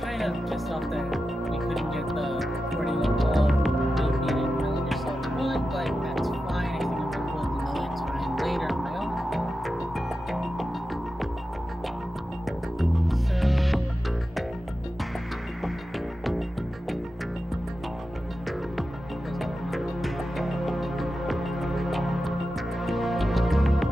kind of pissed off that we couldn't get the recording of all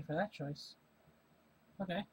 you for that choice. Okay.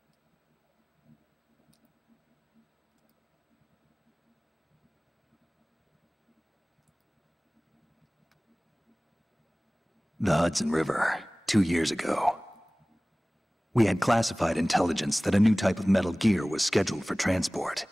The Hudson River, two years ago. We had classified intelligence that a new type of metal gear was scheduled for transport.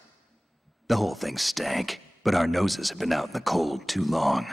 The whole thing stank, but our noses had been out in the cold too long.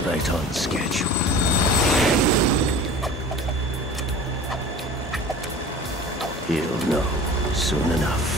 Right on schedule. He'll know soon enough.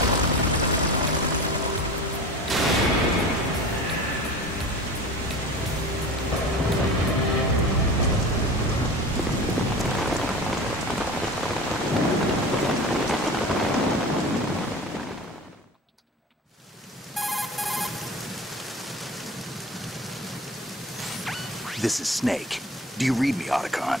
This is Snake. Do you read me, Otacon?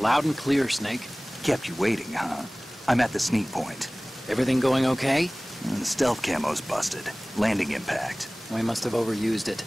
Loud and clear, Snake. Kept you waiting, huh? I'm at the sneak point. Everything going okay? Mm, the stealth camo's busted. Landing impact. We must have overused it.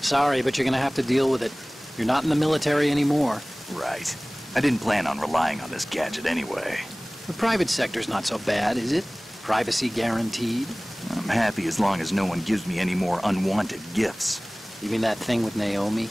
Sorry, but you're gonna have to deal with it. You're not in the military anymore. Right. I didn't plan on relying on this gadget anyway. The private sector's not so bad, is it? Privacy guaranteed? I'm happy as long as no one gives me any more unwanted gifts. You mean that thing with Naomi?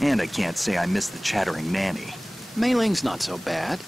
And I can't say I miss the chattering nanny. Mei Ling's not so bad.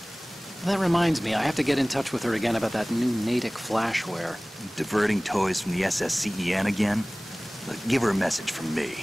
That reminds me, I have to get in touch with her again about that new Natick flashware. Diverting toys from the SSCEN again? Look, give her a message from me.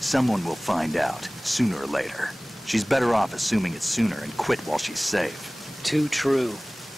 Someone will find out, sooner or later. She's better off assuming it sooner and quit while she's safe. Too true.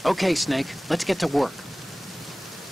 Okay, Snake, let's get to work.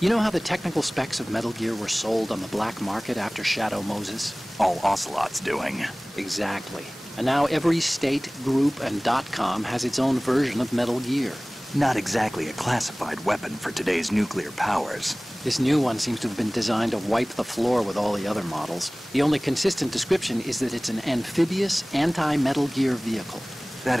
You know how the technical specs of Metal Gear were sold on the black market after Shadow Moses? All Ocelot's doing. Exactly. And now every state, group, and .com has its own version of Metal Gear. Not exactly a classified weapon for today's nuclear powers. This new one seems to have been designed to wipe the floor with all the other models. The only consistent description is that it's an amphibious, anti-Metal Gear vehicle. That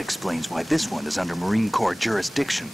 explains why this one is under Marine Corps jurisdiction.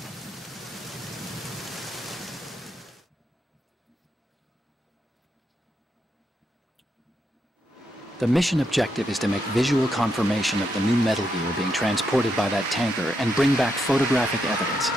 The mission objective is to make visual confirmation of the new Metal Gear being transported by that tanker and bring back photographic evidence.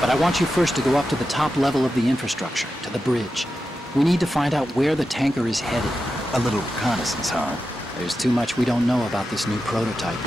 But I want you first to go up to the top level of the infrastructure, to the bridge. We need to find out where the tanker is headed. A little reconnaissance, huh? There's too much we don't know about this new prototype.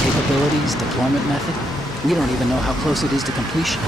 Capabilities, deployment method, we don't even know how close it is to completion.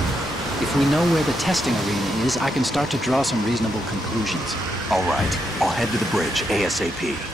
If we know where the testing arena is, I can start to draw some reasonable conclusions. All right, I'll head to the bridge ASAP.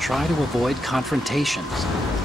Try to avoid confrontations.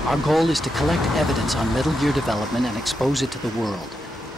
Our goal is to collect evidence on Metal Gear development and expose it to the world.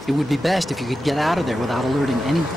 It would be best if you could get out of there without alerting anyone.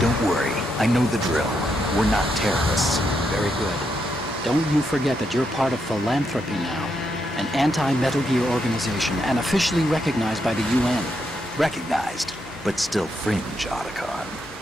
Don't worry, I know the drill. We're not terrorists. Very good. Don't you forget that you're part of Philanthropy now, an anti-Metal Gear organization and officially recognized by the UN. Recognized, but still fringe, Otacon.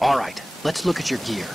All right, let's look at your gear.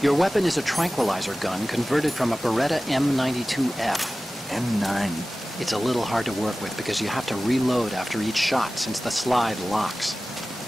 Your weapon is a tranquilizer gun converted from a Beretta M92F. M9. It's a little hard to work with because you have to reload after each shot since the slide locks.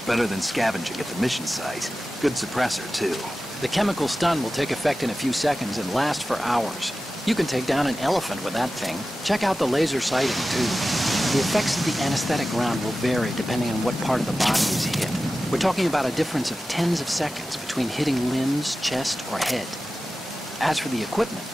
Better than scavenging at the mission site. Good suppressor, too. The chemical stun will take effect in a few seconds and last for hours. You can take down an elephant with that thing. Check out the laser sighting, too. The effects of the anesthetic round will vary depending on what part of the body is hit. We're talking about a difference of tens of seconds between hitting limbs, chest, or head. As for the equipment...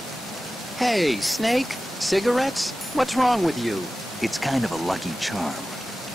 Hey, Snake! Cigarettes? What's wrong with you? It's kind of a lucky charm.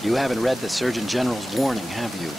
You haven't read the Surgeon General's warning, have you?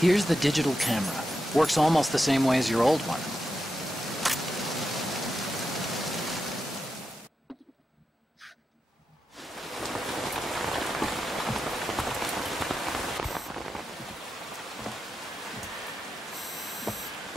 Here's the digital camera. Works almost the same way as your old one.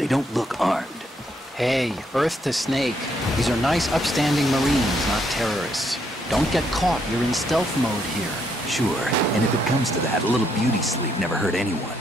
They don't look armed. Hey, Earth to Snake. These are nice, upstanding Marines, not terrorists. Don't get caught. You're in stealth mode here. Sure, and if it comes to that, a little beauty sleep never hurt anyone.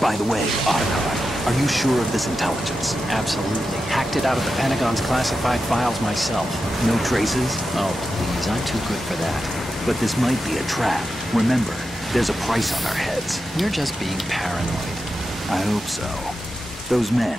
By the way, Otacon, are you sure of this intelligence? Absolutely. Hacked it out of the Pentagon's classified files myself. No traces? Oh, please, I'm too good for that. But this might be a trap. Remember, there's a price on our heads. You're just being paranoid. I hope so. Those men,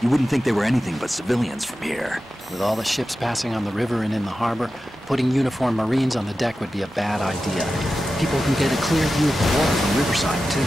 you wouldn't think they were anything but civilians from here. With all the ships passing on the river and in the harbor, putting uniformed Marines on the deck would be a bad idea. People can get a clear view of the water from Riverside, too.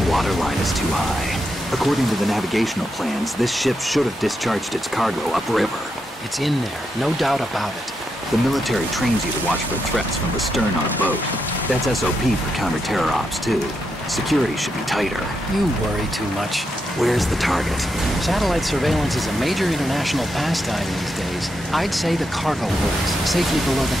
The water line is too high. According to the navigational plans, this ship should have discharged its cargo upriver. It's in there, no doubt about it. The military trains you to watch for threats from the stern on a boat. That's SOP for counter-terror ops, too. Security should be tighter. You worry too much. Where's the target? Satellite surveillance is a major international pastime these days. I'd say the cargo holds, safely below the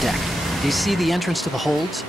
deck. Do you see the entrance to the holds?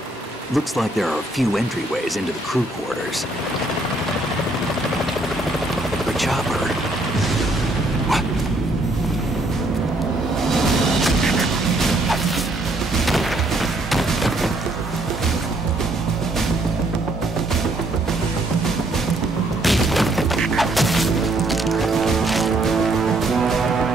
Looks like there are a few entryways into the crew quarters.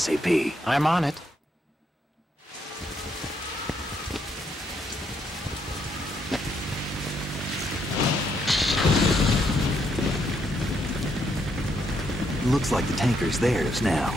ASAP. I'm on it. Looks like the tanker's theirs now.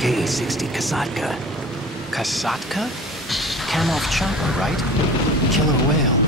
K-60 Kasatka. Kasatka? Kamov chopper, right? Killer whale.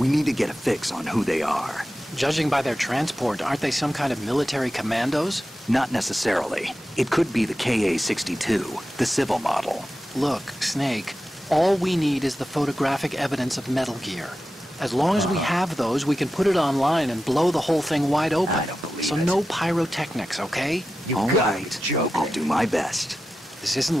We need to get a fix on who they are. Judging by their transport, aren't they some kind of military commandos? Not necessarily. It could be the KA-62, the civil model. Look, Snake, all we need is the photographic evidence of Metal Gear. As long as we uh-huh. have those, we can put it online and blow the whole thing wide open. I don't believe so it. no pyrotechnics, okay? You All right, Joe. I'll do my best. This isn't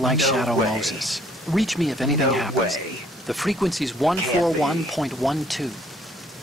like No Shadow way. Moses. Reach me if anything No happens. way. The frequency's 141.12.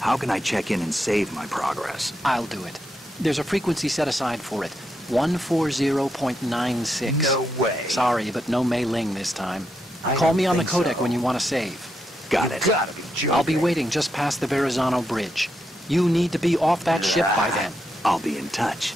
How can I check in and save my progress? I'll do it. There's a frequency set aside for it. 140.96. No way. Sorry, but no Mei Ling this time. I Call me on the codec so. when you want to save. Got it. Gotta be joking. I'll be waiting just past the Verrazano Bridge. You need to be off that ship by then. I'll be in touch.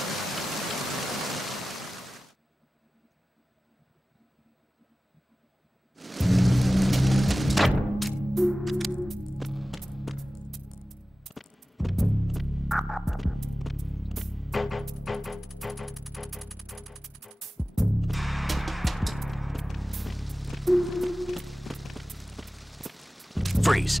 Freeze.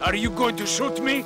Are you going to shoot me?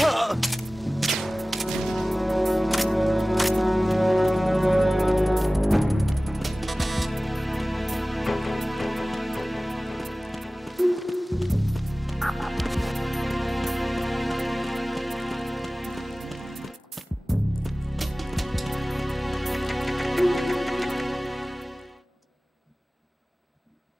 Uh,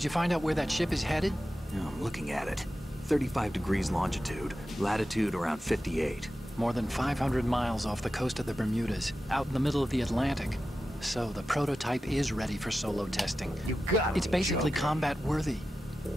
did you find out where that ship is headed? Yeah, I'm looking at it. 35 degrees longitude, latitude around 58. More than 500 miles off the coast of the Bermudas, out in the middle of the Atlantic. So the prototype is ready for solo testing. You got It's basically combat worthy.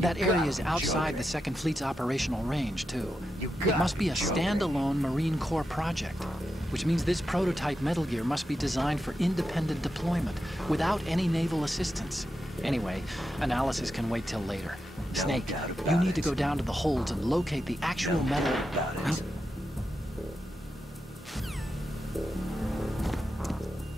That area is outside the Second Fleet's operational range, too. You It must be a standalone Marine Corps project, which means this prototype Metal Gear must be designed for independent deployment, without any naval assistance. Anyway, analysis can wait till later. Snake, you need to go down to the holds and locate the actual metal...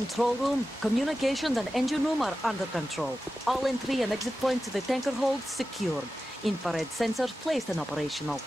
Control room, communications and engine room are under control. All entry and exit points to the tanker hold secured. Infrared sensors placed and operational.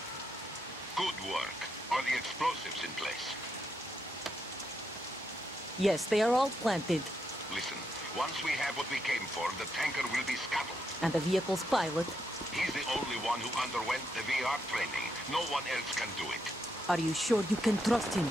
Good work. Are the explosives in place? Yes, they are all planted. Listen, once we have what we came for, the tanker will be scuttled. And the vehicle's pilot. He's the only one who underwent the VR training. No one else can do it. Are you sure you can trust him?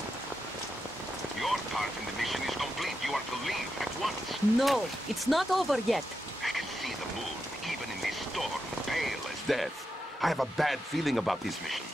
Your part in the mission is. You are to leave at once. No, it's not over yet. I can see the moon, even in this storm, pale as death. I have a bad feeling about this mission.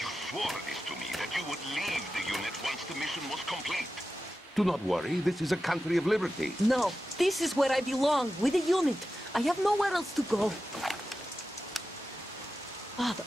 You swore this to me, that you would leave the unit once the mission was complete. Do not worry, this is a country of liberty. No, this is where I belong, with the unit. I have nowhere else to go. Father,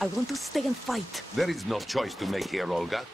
I want to stay and fight. There is no choice to make here, Olga.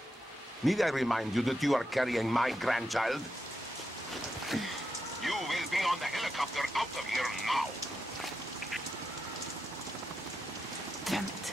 Need I remind you that you are carrying my grandchild? You will be on the helicopter out of here now. Damn it.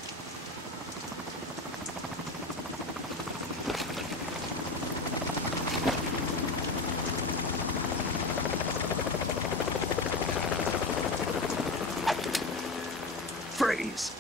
Freeze!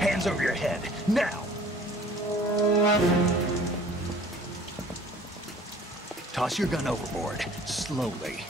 Hands over your head, now! Toss your gun overboard, slowly.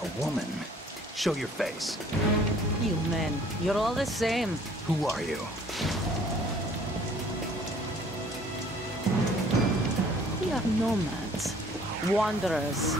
A woman. Show your face. You men, you're all the same. Who are you? We are nomads. Wanderers.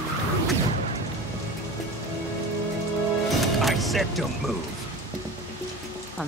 I said don't move.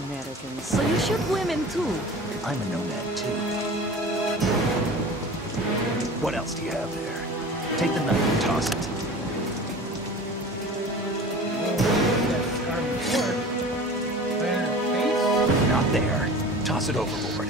Americans. So you shoot women too. I'm a nomad too. What else do you have there? Take the knife and toss it. Not there. Toss it overboard.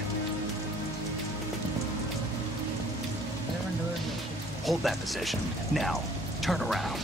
Hold that position. Now, turn around.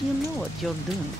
You know what you're doing.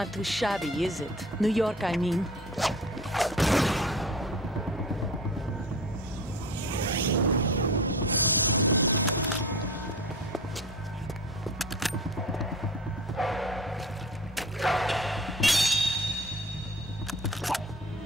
Not too shabby, is it? New York, I mean.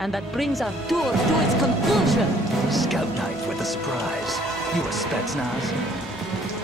And that brings our tour to its conclusion. Scout knife with a surprise. You a Spetsnaz?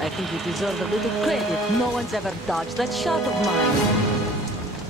I think you deserve a little credit. No one's ever dodged that shot of mine.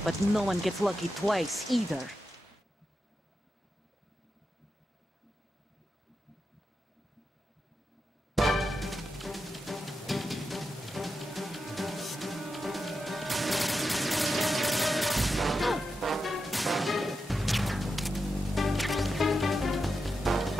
But no one gets lucky twice, either.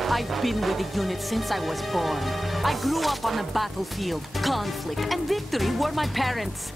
I've been with the unit since I was born. I grew up on the battlefield. Conflict and victory were my parents.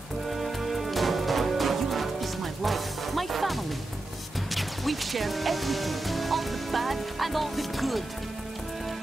We've everything, all the bad and all the good.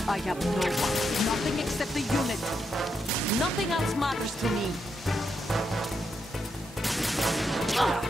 I have no one, nothing except the unit. Nothing else matters to me. Ah!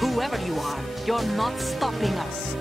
Whoever you are, you're not stopping us.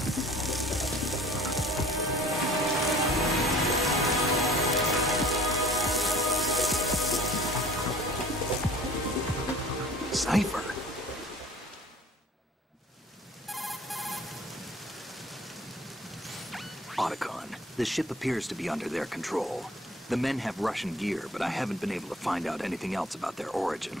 Ship appears to be under their control. The men have Russian gear, but I haven't been able to find out anything else about their origin.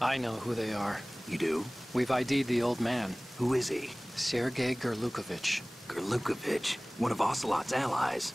I know who they are. You do? We've ID'd the old man, Who is he? Sergei Gurlukovich. Gurlukovich, one of Ocelot's allies.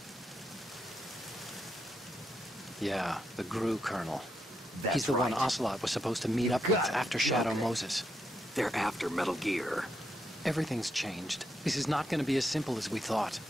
Yeah, the GRU colonel. That's He's the one. Ocelot was supposed to meet up with after Shadow okay. Moses. They're after Metal Gear. Everything's changed. This is not going to be as simple as we thought.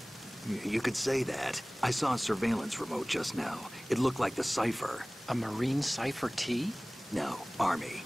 You could say that. I saw a surveillance remote just now. It looked like the Cypher. A Marine Cypher T? No, Army.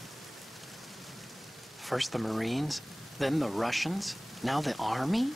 First the Marines, then the Russians, now the Army?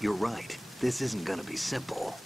You're right. This isn't gonna be simple.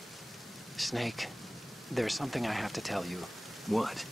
Snake, there's something I have to tell you. What?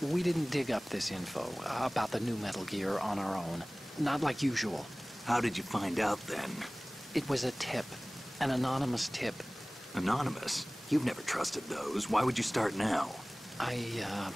We didn't dig up this info about the new Metal Gear on our own. Not like usual. How did you find out then? It was a tip. An anonymous tip. Anonymous? You've never trusted those. Why would you start now? I, uh...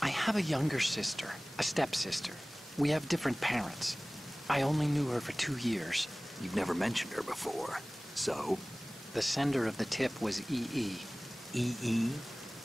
I have a younger sister. A stepsister. We have different parents. I only knew her for two years. You've never mentioned her before. So? The sender of the tip was EE. E.E.?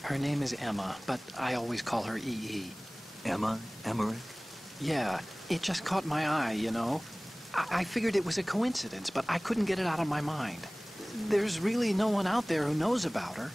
Her name is Emma, but I always call her EE. Emma? Emmerich? Yeah, it just caught my eye, you know? I, I figured it was a coincidence, but I couldn't get it out of my mind. There's really no one out there who knows about her.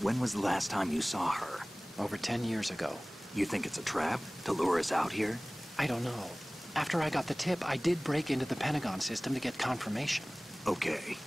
When was the last time you saw her? Over ten years ago. You think it's a trap? To lure us out here? I don't know. After I got the tip, I did break into the Pentagon system to get confirmation. Okay.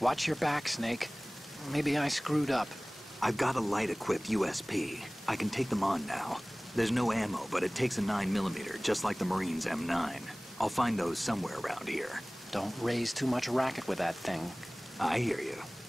Watch your back, Snake. Maybe I screwed up. I've got a light-equipped USP. I can take them on now. There's no ammo, but it takes a 9mm, just like the Marines' M9. I'll find those somewhere around here. Don't raise too much racket with that thing. I hear you.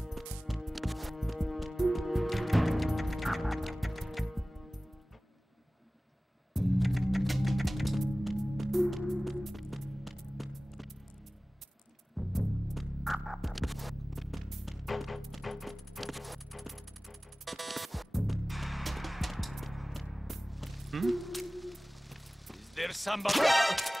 Somebody.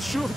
Shoot!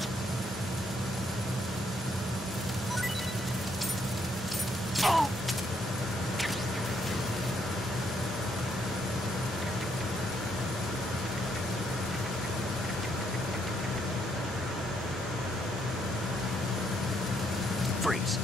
Freeze.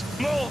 Freeze!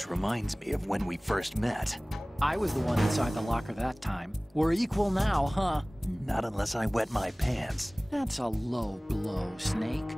This reminds me of when we first met. I was the one inside the locker that time. We're equal now, huh? Not unless I wet my pants. That's a low blow, Snake.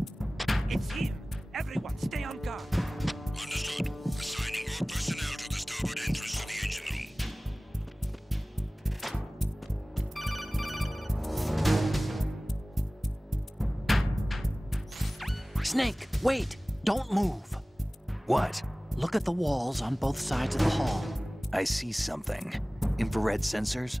Walls on both sides of the hall. I see something. Infrared sensors?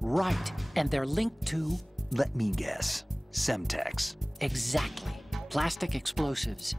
Right, and they're linked to Let me guess. Semtex. exactly plastic explosives.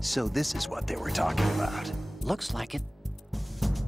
So this is what they were talking about. Looks like it.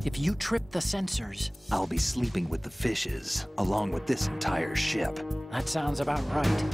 If you trip the sensors, I'll be sleeping with the fishes, along with this entire ship. that sounds about right.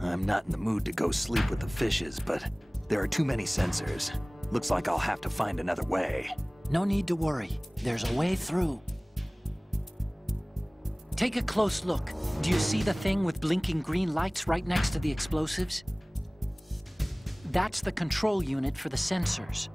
I'm not in the mood to go sleep with the fishes, but there are too many sensors. Looks like I'll have to find another way. No need to worry. There's a way through. Take a close look. Do you see the thing with blinking green lights right next to the explosives? That's the control unit for the sensors.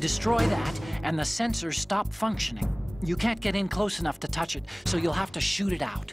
Destroy that, and the sensors stop functioning. You can't get in close enough to touch it, so you'll have to shoot it out.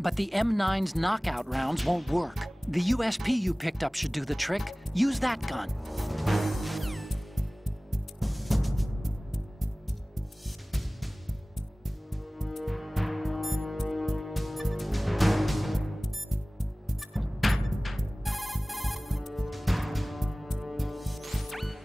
But the M9's knockout rounds won't work. The USP you picked up should do the trick. Use that gun.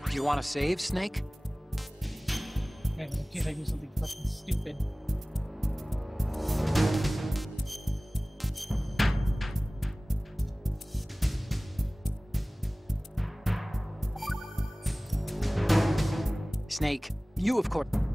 Do you want to save, Snake? Okay, I do something fucking stupid. Snake, you of course.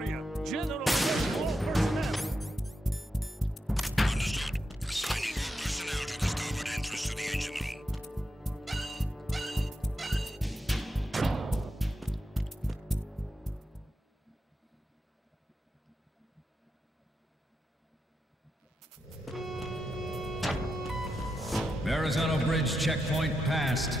Checkpoint passed.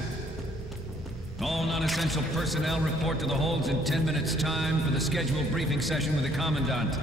All non-essential personnel report to the holds in 10 minutes' time for the scheduled briefing session with the Commandant.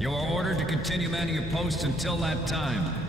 You are ordered to continue manning your posts until that time.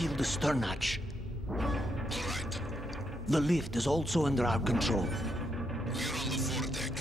Sealed the stern hatch. The lift is also under our control. We're on the foredeck,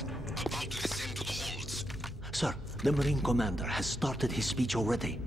about to descend to the holds. Sir, the Marine Commander has started his speech already.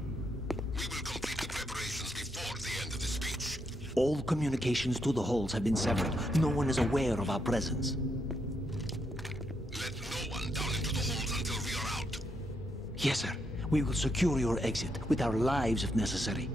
We will complete the preparations before the end of the speech. All communications to the holds have been severed. No one is aware of our presence. Let no one down into the holds until we are out. Yes, sir. We will secure your exit with our lives if necessary.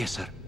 Yes, sir.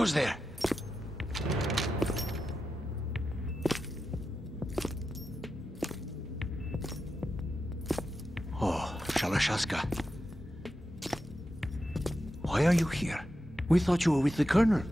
Goes there? Oh, Shalashaska. Why are you here? We thought you were with the Colonel.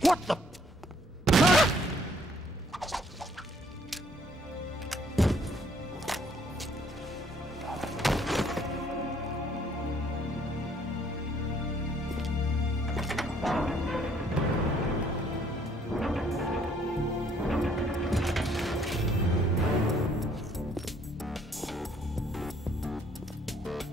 What the? The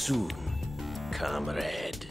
soon, comrade.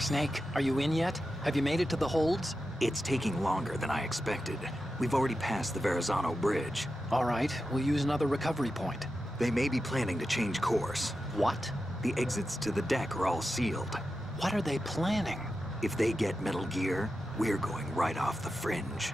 Snake, are you in yet? Have you made it to the holds? It's taking longer than I expected. We've already passed the Verrazano Bridge. All right, we'll use another recovery point. They may be planning to change course. What? The exits to the deck are all sealed. What are they planning? If they get Metal Gear, we're going right off the fringe.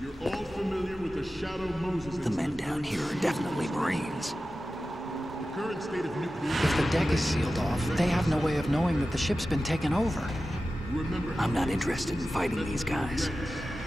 You're all familiar with the Shadow Moses The men down here are definitely Marines. The current state of nuclear... If the deck is sealed off, they have no way of knowing that the ship's been taken over. I'm not interested in fighting these guys.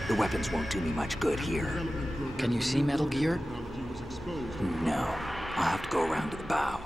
The weapons won't do me much good here. Can you see Metal Gear? No. I'll have to go around to the bow.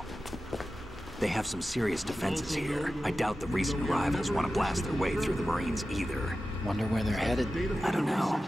They have some serious defenses here. I doubt the recent arrivals want to blast their way through the Marines either. Wonder where they're headed? I don't know.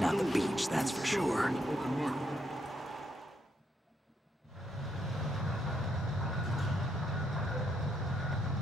Not the beach, that's for sure.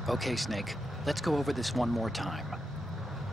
Okay, Snake. Let's go over this one more time.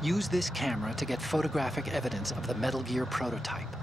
Use this camera to get photographic evidence of the Metal Gear prototype.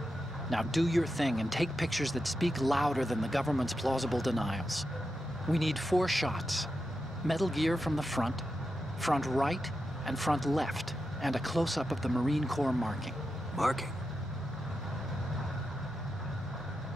Now do your thing and take pictures that speak louder than the government's plausible denials. We need four shots. Metal Gear from the front, front right, and front left, and a close-up of the Marine Corps marking. Marking?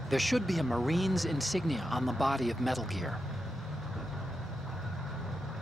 There should be a Marine's insignia on the body of Metal Gear.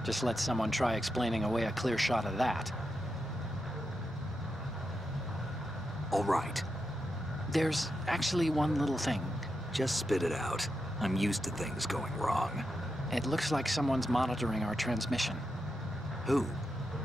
Just let someone try explaining away a clear shot of that. All right. There's actually one little thing. Just spit it out. I'm used to things going wrong. It looks like someone's monitoring our transmission. Who?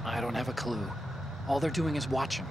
I don't have a clue. All they're doing is watching.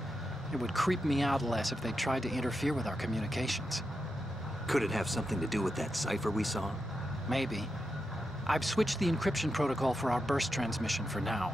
It would creep me out less if they tried to interfere with our communications. Could it have something to do with that cipher we saw? Maybe. I've switched the encryption protocol for our burst transmission for now.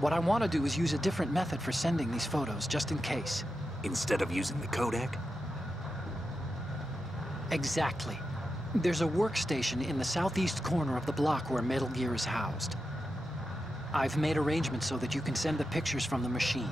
What I want to do is use a different method for sending these photos, just in case. Instead of using the codec? Exactly. There's a workstation in the southeast corner of the block where Metal Gear is housed. I've made arrangements so that you can send the pictures from the machine.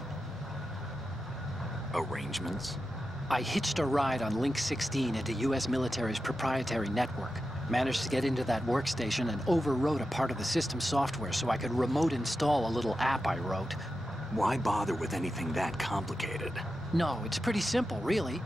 Arrangements? I hitched a ride on Link 16 into U.S. military's proprietary network. Managed to get into that workstation and overwrote a part of the system software so I could remote install a little app I wrote. Why bother with anything that complicated? No, it's pretty simple, really.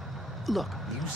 Look,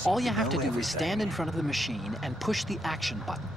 all you have to do know is stand in front of the machine and push the action button.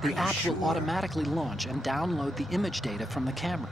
The app sure? will automatically launch and download the image data from the camera,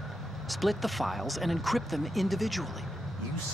split the files, and encrypt them individually.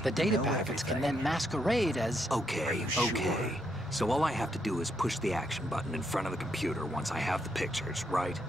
The data packets can then masquerade as... Okay, okay. So all I have to do is push the action button in front of the computer once I have the pictures, right?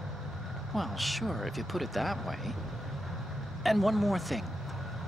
Well, sure, if you put it that way. And one more thing.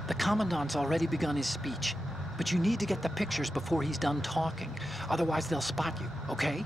The Commandant's already begun his speech, but you need to get the pictures before he's done talking. Otherwise, they'll spot you, okay?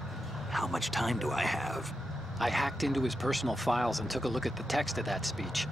How much time do I have? I hacked into his personal files and took a look at the text of that speech.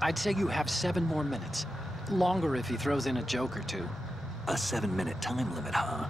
I'd say you have seven more minutes. Longer if he throws in a joke or two. A seven-minute time limit, huh?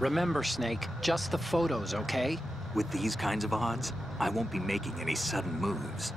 Remember, Snake, just the photos, okay? With these kinds of odds, I won't be making any sudden moves.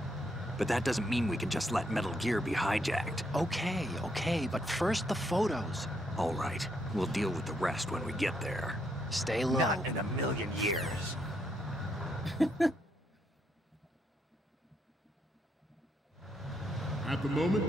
But that doesn't mean we can just let Metal Gear be hijacked. Okay, okay, but first the photos. All right, we'll deal with the rest when we get there. Stay low. Not in a million years. At the moment,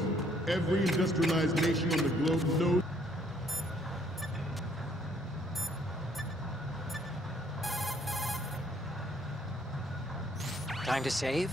every industrialized nation on the globe knows Time to save?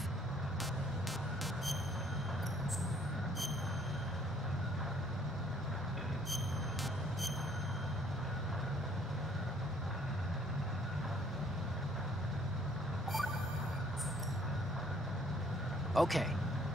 Okay,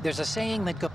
there's a saying that goes...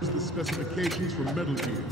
the specifications for Metal Gear.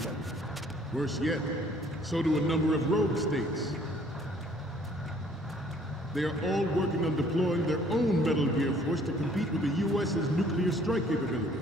Worse yet, so do a number of rogue states. They are all working on deploying their own Metal Gear force to compete with the U.S.'s nuclear strike capability.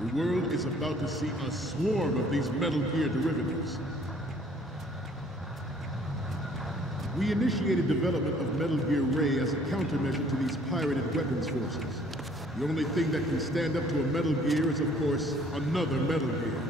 The world is about to see a swarm of these Metal Gear derivatives. We initiated development of Metal Gear Ray as a countermeasure to these pirated weapons forces. The only thing that can stand up to a Metal Gear is, of course, another Metal Gear.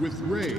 With Ray,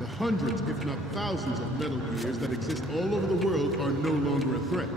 the hundreds, if not thousands, of Metal Gears that exist all over the world are no longer a threat.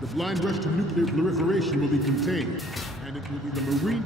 The blind rush to nuclear proliferation will be contained, and it will be the Marine...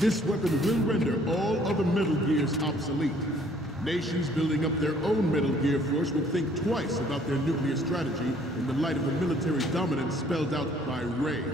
This weapon will render all other Metal Gears obsolete. Nations building up their own Metal Gear force will think twice about their nuclear strategy in the light of the military dominance spelled out by Ray.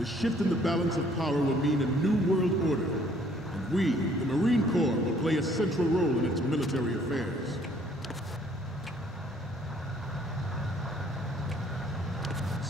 The shift in the balance of power will mean a new world order, and we, the Marine Corps, will play a central role in its military affairs.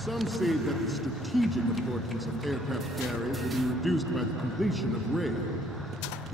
Some say that the strategic importance of aircraft carriers will be reduced by the completion of Ray.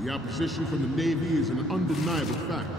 The opposition from the Navy is an undeniable fact.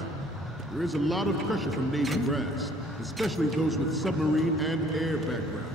There is a lot of pressure from Navy brass, especially those with submarine and air background.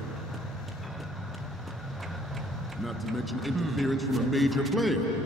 Not to mention interference from a major player.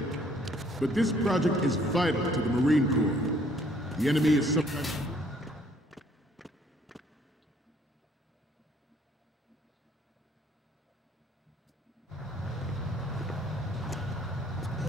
But this project is vital to the Marine Corps. The enemy is sometimes...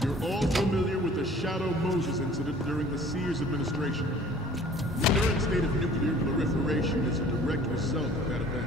You're all familiar with the Incident during the Sears administration. The current state of nuclear proliferation is a direct result of that event.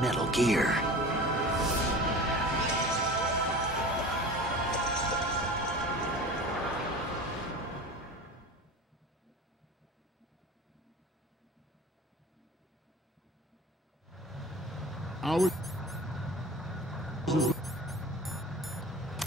Metal Gear.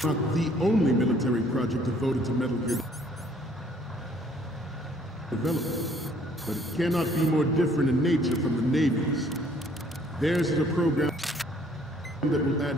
Not the only military project devoted to Metal Gear development, but it cannot be more different in nature from the Navy's. Theirs is a program that will add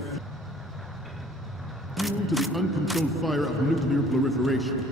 fuel to the uncontrolled fire of nuclear proliferation.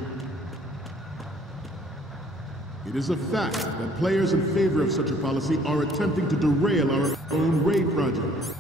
It is a fact that players in favor of such a policy are attempting to derail our own Ray project.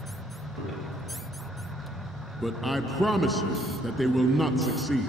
But I promise you that they will not succeed.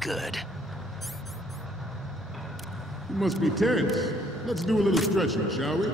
Good. You must be tense. Let's do a little stretching, shall we?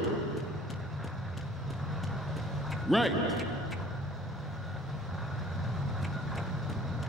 Right.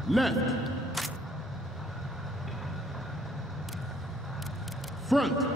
Left. Front.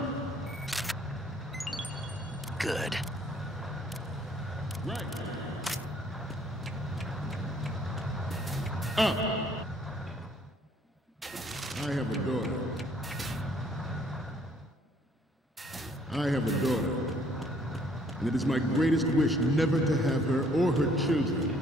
Greatest wish never to have her or her children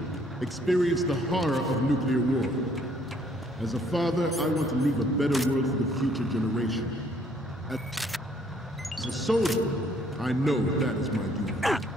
experience the horror of nuclear war. As a father, I want to leave a better world for the future generation. As a soldier, I know that is my duty.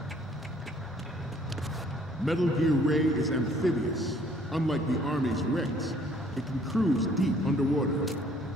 Metal Gear Ray is amphibious. Unlike the Army's Rex, it can cruise deep underwater,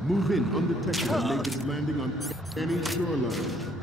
move in undetected and make its landing on any shoreline.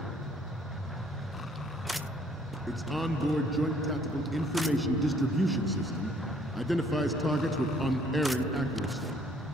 Its onboard Joint Tactical Information Distribution System identifies targets with unerring accuracy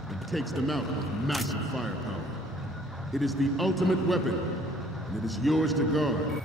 and takes them out with massive firepower. It is the ultimate weapon, and it is yours to guard.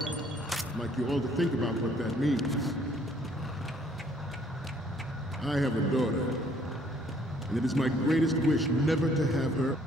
I'd like you all to think about what that means. I have a daughter, and it is my greatest wish never to have her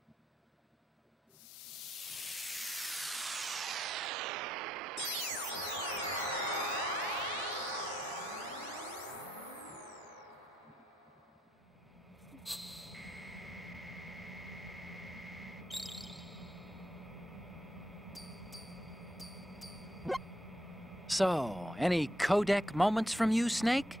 So, any codec moments from you, Snake?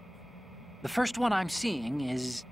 The first one I'm seeing is...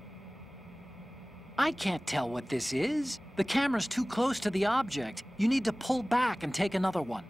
I can't tell what this is. The camera's too close to the object. You need to pull back and take another one.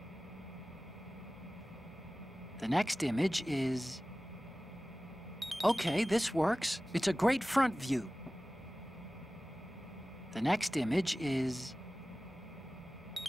The next image is... Okay, this works. It's a great front view. The next image is...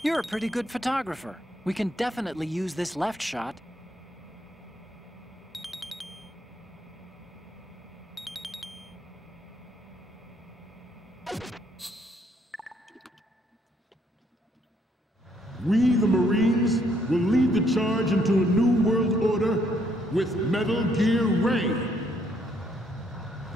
You're a pretty good photographer. We can definitely use this left shot.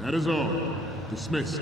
That is all. Dismissed.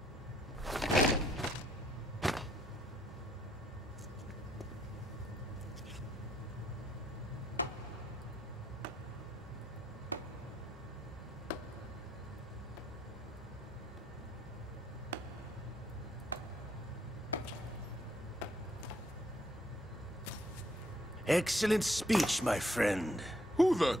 Excellent speech, my friend. Who the?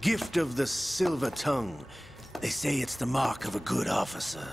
Gift of the silver tongue. They say it's the mark of a good officer.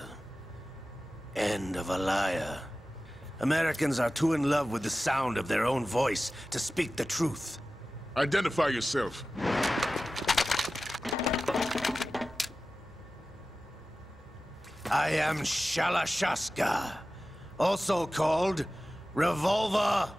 End of a liar. Americans are too in love with the sound of their own voice to speak the truth. Identify yourself. I am Shalashaska, also called Revolver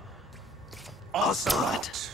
Ocelot.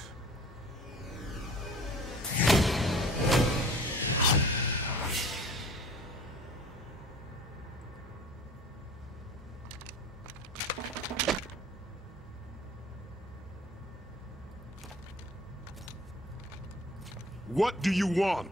What do you want?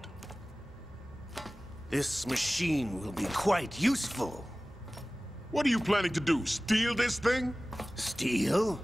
This machine will be quite useful. What are you planning to do? Steal this thing? Steal?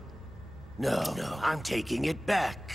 No, no, I'm taking it back.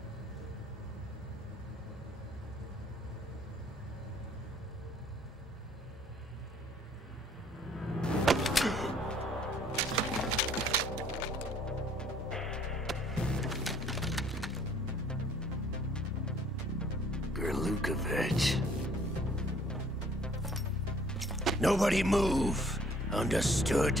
Nobody move. Understood?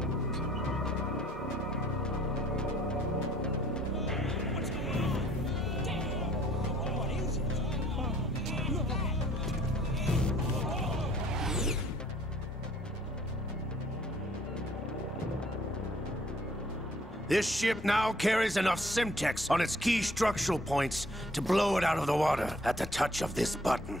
This ship now carries enough Semtex on its key structural points to blow it out of the water at the touch of this button.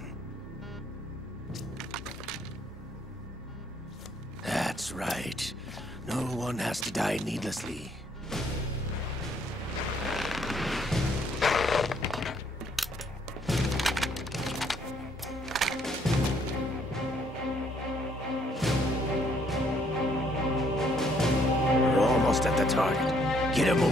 That's right. No one has to die needlessly.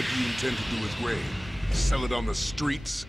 What do you intend to do with Ray? Sell it on the streets?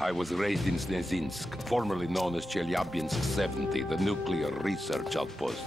I was raised in Snezhinsk, formerly known as Chelyabinsk 70, the nuclear research outpost.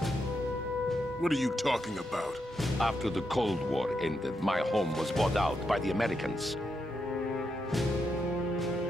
What are you talking about? After the Cold War ended, my home was bought out by the Americans.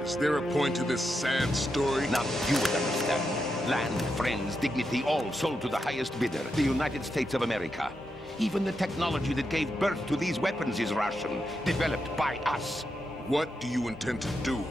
Is there a point to this sad story? Not you would understand. Land, friends, dignity, all sold to the highest bidder, the United States of America. Even the technology that gave birth to these weapons is Russian, developed by us. What do you intend to do?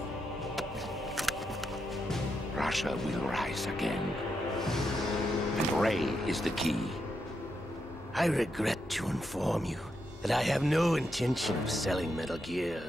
Russia will rise again. And Ray is the key. I regret to inform you that I have no intention of selling Metal Gear.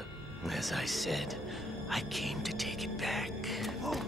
As I said, I came to take it back. Oh.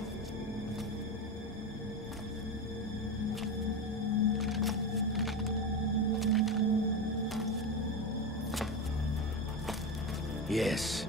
Yes,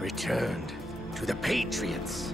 returned to the Patriots.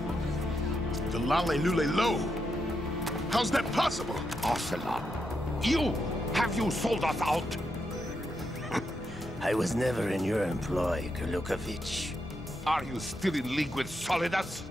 The Lale Lule Lo. How's that possible? Ocelot, you! Have you sold us out? I was never in your employ, Gurlukovich. Are you still in league with Solidus?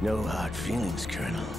No hard feelings, Colonel.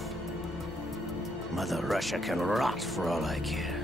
Mother Russia can rot for all I care.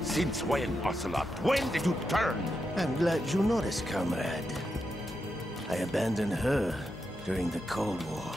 Since when, Ocelot? When did you turn? I'm glad you noticed, comrade. I abandoned her during the Cold War.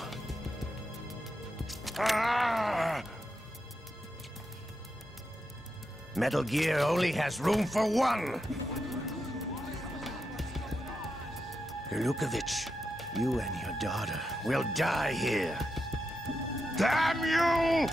Ah! Metal Gear only has room for one! Gurlukovich, you and your daughter will die here. Damn you!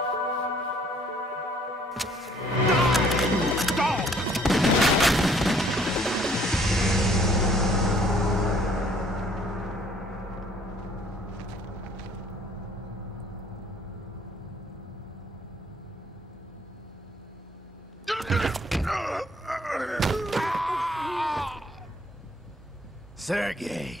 Sergei,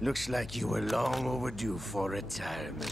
looks like you were long overdue for retirement.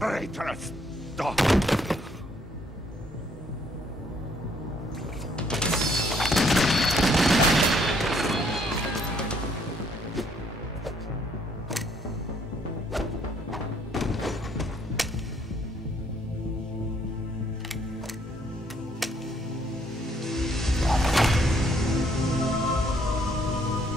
Traitorous dog!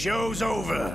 Show's over.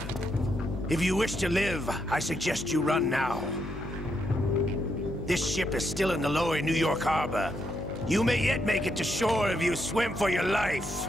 If you wish to live, I suggest you run now. This ship is still in the lower New York harbor. You may yet make it to shore if you swim for your life.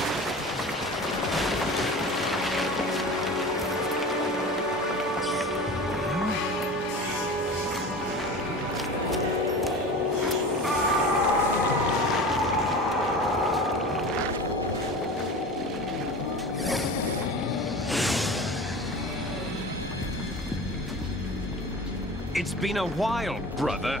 A while, brother.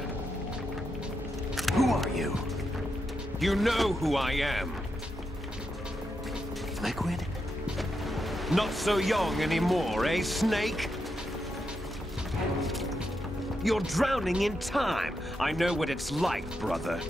Who are you? You know who I am. Liquid? Not so young anymore, eh, Snake? You're drowning in time. I know what it's like, brother.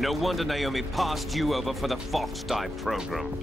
No wonder Naomi passed you over for the FOXDIE program.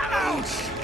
Ouch!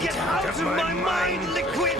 Get out, of my, mind, Liquid!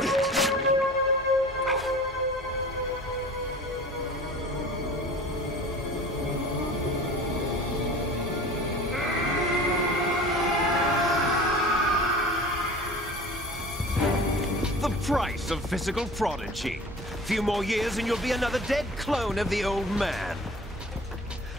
The price of physical prodigy. Few more years and you'll be another dead clone of the old man.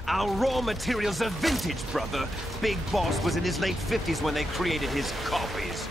Our raw materials are vintage, brother. Big Boss was in his late 50s when they created his copies.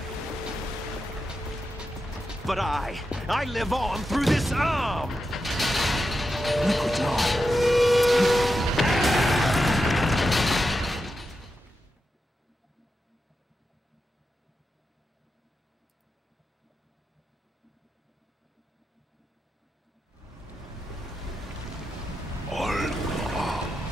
But I, I live on through this um. arm! Liquid's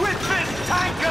with this tanker!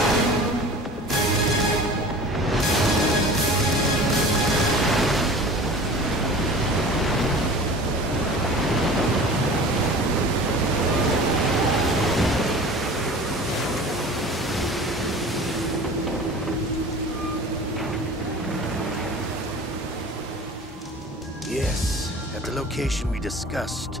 Location we discussed.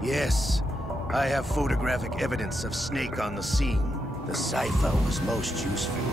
Yes, I have photographic evidence of Snake on the scene. The Cypher was most useful.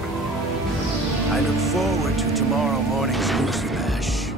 I look forward to tomorrow morning's news flash.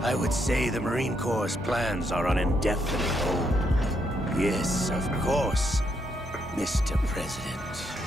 I would say the Marine Corps' plans are on indefinite hold. Yes, of course, Mr. President.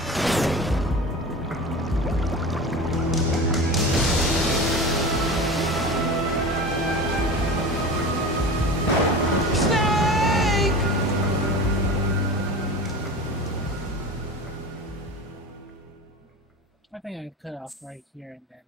Off right here and then.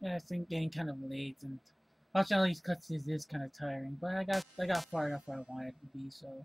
Yeah, it's getting kind of late and watching all these cutscenes is kind of tiring, but I got I got far enough where I wanted to be, so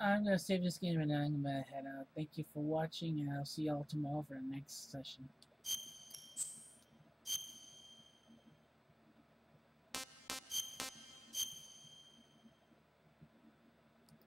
I'm gonna save this game and I'm gonna head out. Thank you for watching and I'll see y'all tomorrow for the next session.